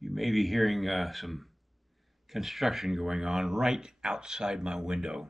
you may be hearing uh, some construction going on right outside my window.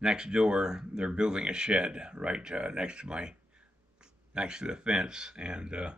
Next door, they're building a shed right uh, next to my next to the fence, and uh,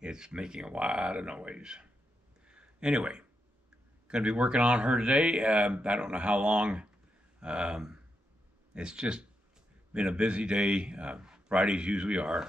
it's making a lot of noise. Anyway, going to be working on her today. Um, I don't know how long. Um, it's just been a busy day. Uh, Fridays usually are,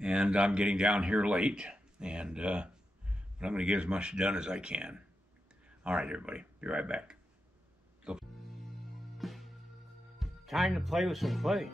and I'm getting down here late, and uh, but I'm going to get as much done as I can. All right, everybody, be right back. Go. Time to play with some clay.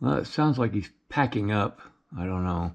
Well, it sounds like he's packing up. I don't know.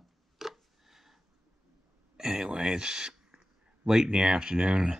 Anyway, it's late in the afternoon.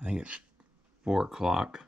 I think it's four o'clock.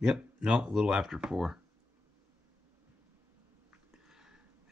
Yep, no, a little after four.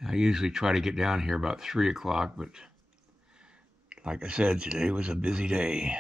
I usually try to get down here about three o'clock, but like I said, today was a busy day.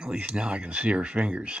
At least now I can see her fingers.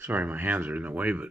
Sorry, my hands are in the way, but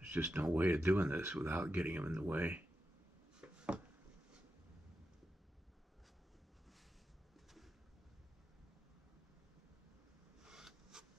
there's just no way of doing this without getting them in the way.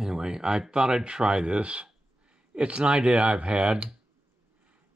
anyway, I thought I'd try this. It's an idea I've had,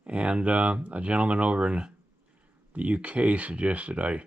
and uh, a gentleman over in the UK suggested I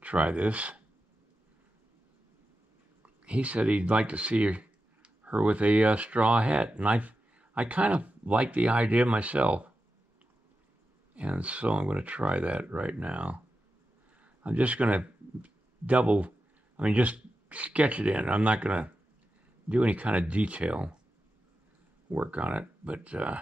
try this. He said he'd like to see her with a uh, straw hat, and I, I kind of like the idea myself. And so I'm going to try that right now. I'm just going to double, I mean, just sketch it in. I'm not going to do any kind of detail work on it, but uh,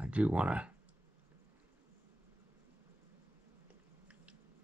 I do want to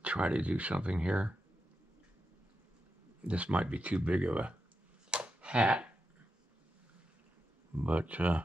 try to do something here. This might be too big of a hat, but uh,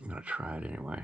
I'm going to try it anyway.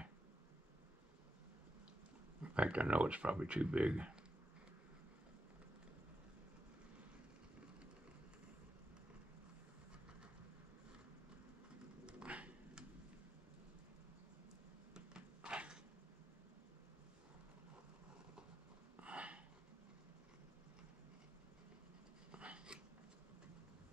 In fact, I know it's probably too big.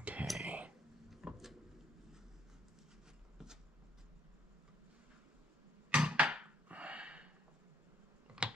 Okay.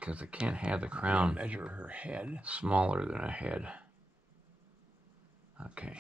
Because I can't have the crown Measure her head. smaller than a head. Okay.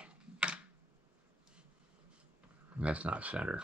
That's not center.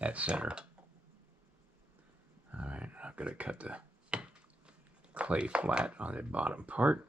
That's center. All right, I'm gonna cut the clay flat on the bottom part.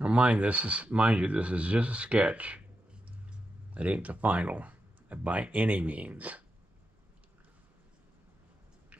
Now mind this is mind you, this is just a sketch. It ain't the final by any means.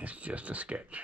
It's just a sketch.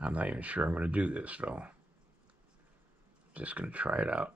I'm not even sure I'm going to do this though. Just going to try it out.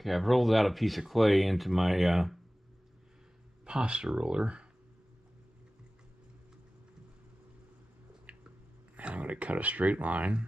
Okay, I've rolled out a piece of clay into my uh, pasta roller. And I'm going to cut a straight line.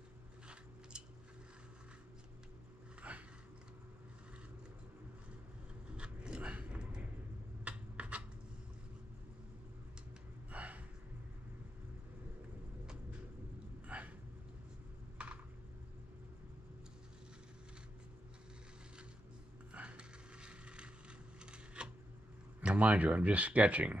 Now, mind you, I'm just sketching.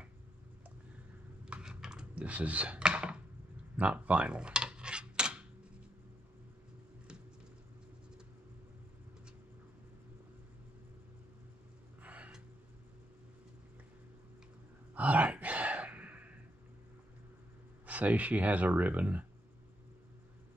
This is not final. All right. Say she has a ribbon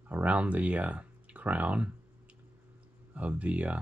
around the uh, crown of the uh,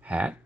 hat.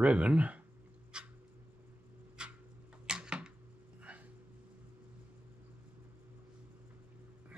ribbon.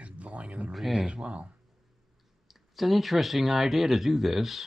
It's blowing in the okay. as well. It's an interesting idea to do this.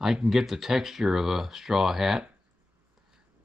I can get the texture of a straw hat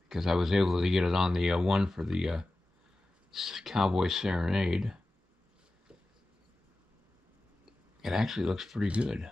because I was able to get it on the uh, one for the uh, Cowboy Serenade. It actually looks pretty good.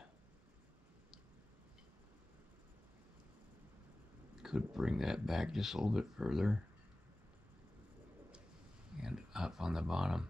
Could bring that back just a little bit further and up on the bottom.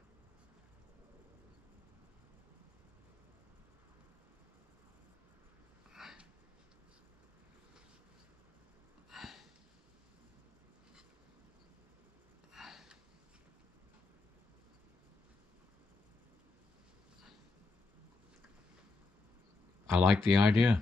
I like the idea.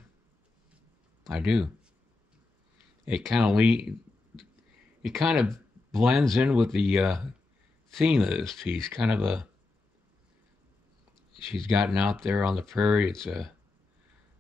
I do. It kind of it kind of blends in with the uh, theme of this piece. Kind of a she's gotten out there on the prairie. It's a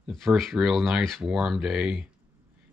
the first real nice warm day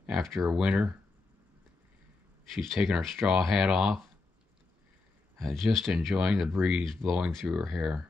after a winter. She's taken her straw hat off, uh, just enjoying the breeze blowing through her hair.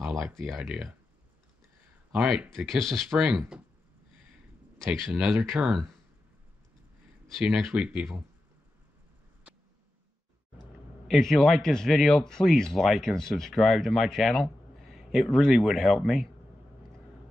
I like the idea. All right, the kiss of spring takes another turn. See you next week, people. If you like this video, please like and subscribe to my channel. It really would help me.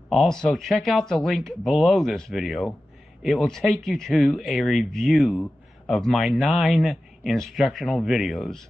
Also, check out the link below this video. It will take you to a review of my nine instructional videos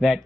that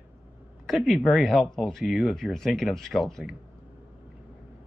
could be very helpful to you if you're thinking of sculpting.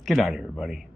Good night, everybody.